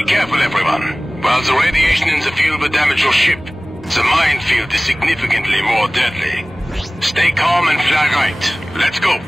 Be careful, everyone. While the radiation in the field will damage your ship, the minefield is significantly more deadly. Stay calm and fly right. Let's go.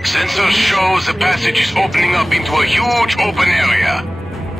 Sensors show the passage is opening up into a huge open area.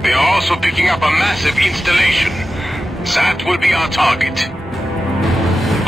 They are also picking up a massive installation. That will be our target.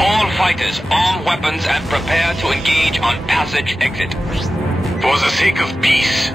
All fighters, arm weapons and prepare to engage on passage exit. For the sake of peace,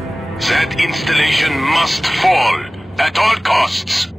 that installation must fall at all costs.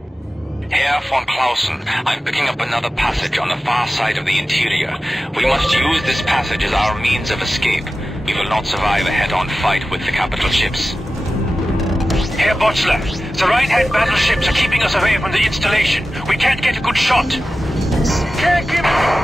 Herr von Clausen, I'm picking up another passage on the far side of the interior. We must use this passage as our means of escape. We will not survive a head-on fight with the capital ships. Herr Botzler, the Rheinland battleships are keeping us away from the installation. We can't get a good shot. Can't keep together! Keep trying.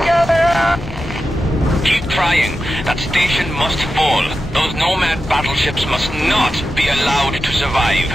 That station must fall. Those Nomad battleships must not be allowed to survive.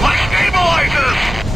My stabilizers!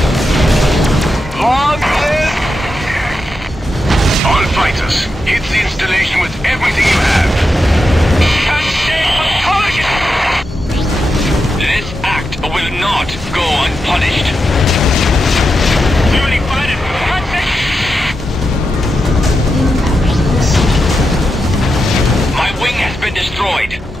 Destroyed.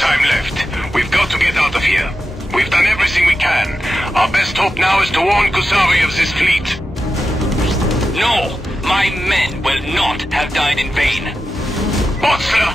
Time left. We've got to get out of here. We've done everything we can. Our best hope now is to warn Kusari of this fleet. No, my men will not have died in vain. Botzler!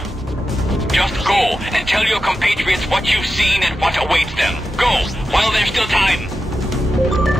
Just go and tell your compatriots what you've seen and what awaits them. Go, while there's still time.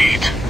And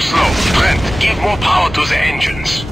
slow? Trent, give more power to the engines.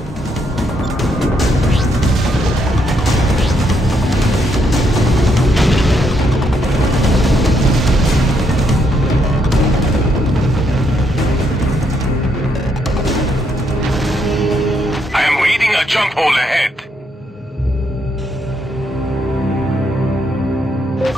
I am reading a jump hole ahead.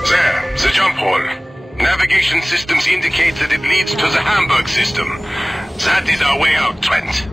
There, the jump hole. Navigation systems indicate that it leads to the Hamburg system. That is our way out, Trent.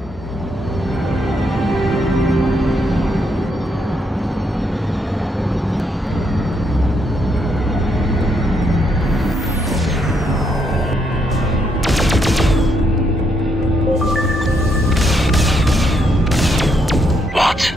What?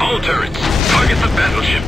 All turrets, target the battleship.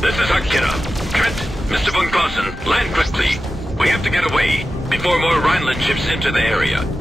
This is Akira. Trent, Mr. von Clausen, land quickly. We have to get away before more Rheinland ships enter the area.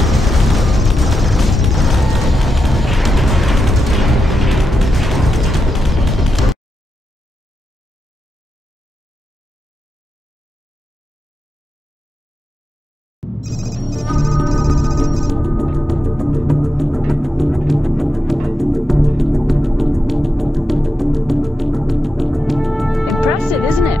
it, isn't it?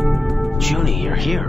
Juni, you're here.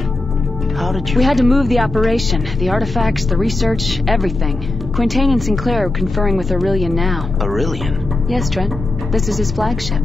How did you... We had to move the operation. The artifacts, the research, everything. Quintain and Sinclair are conferring with Orillion now. Orillion? Yes, Trent. This is his flagship.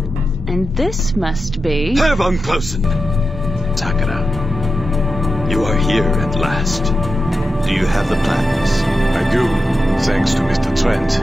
And this must be... Herr von Clausen! Takara, you are here at last. Do you have the plans? I do, thanks to Mr. Trent.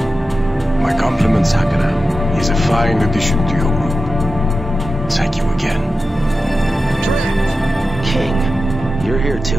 My compliments, Sakura. He's a fine addition to your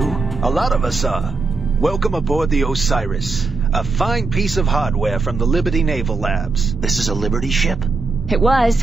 you're here too? A lot of us are. Welcome aboard the Osiris. A fine piece of hardware from the Liberty Naval Labs. This is a Liberty ship? It was.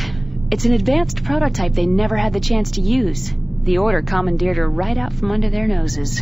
It's an advanced prototype they never had the chance to use. The Order commandeered her right out from under their noses.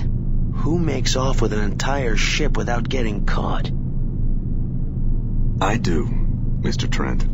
Who makes off with an entire ship without getting caught? I do, Mr. Trent.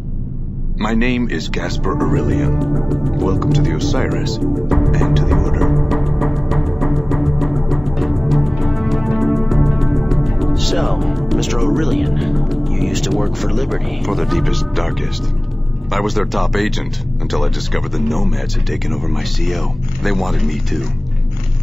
My name is Casper Orillion. Welcome to the Osiris, and to the Order. So, Mr. Orillion, you used to work for Liberty. For the deepest, darkest. I was their top agent until I discovered the Nomads had taken over my CO. They wanted me too,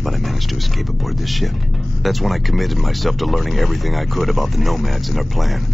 but I managed to escape aboard this ship. That's when I committed myself to learning everything I could about the Nomads and their plan.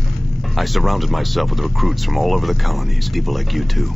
I surrounded myself with recruits from all over the colonies, people like you two,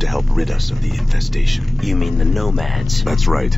to help rid us of the infestation. You mean the Nomads? That's right.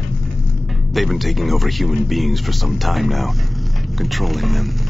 They've been taking over human beings for some time now, controlling them.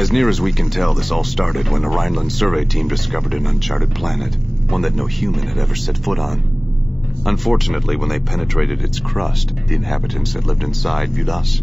As near as we can tell, this all started when a Rheinland survey team discovered an uncharted planet, one that no human had ever set foot on. Unfortunately, when they penetrated its crust, the inhabitants that lived inside viewed us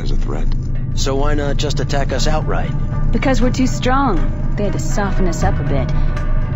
as a threat. So why not just attack us outright? Because we're too strong. They had to soften us up a bit.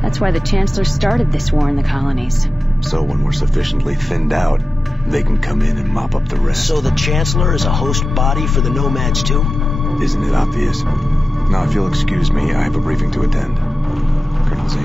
That's why the Chancellor started this war in the colonies. So when we're sufficiently thinned out, they can come in and mop up the rest. So the Chancellor is a host body for the Nomads too? Isn't it obvious? Now, if you'll excuse me, I have a briefing to attend. Colonel Zane.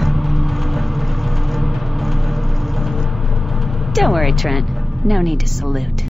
Don't worry, Trent. No need to salute.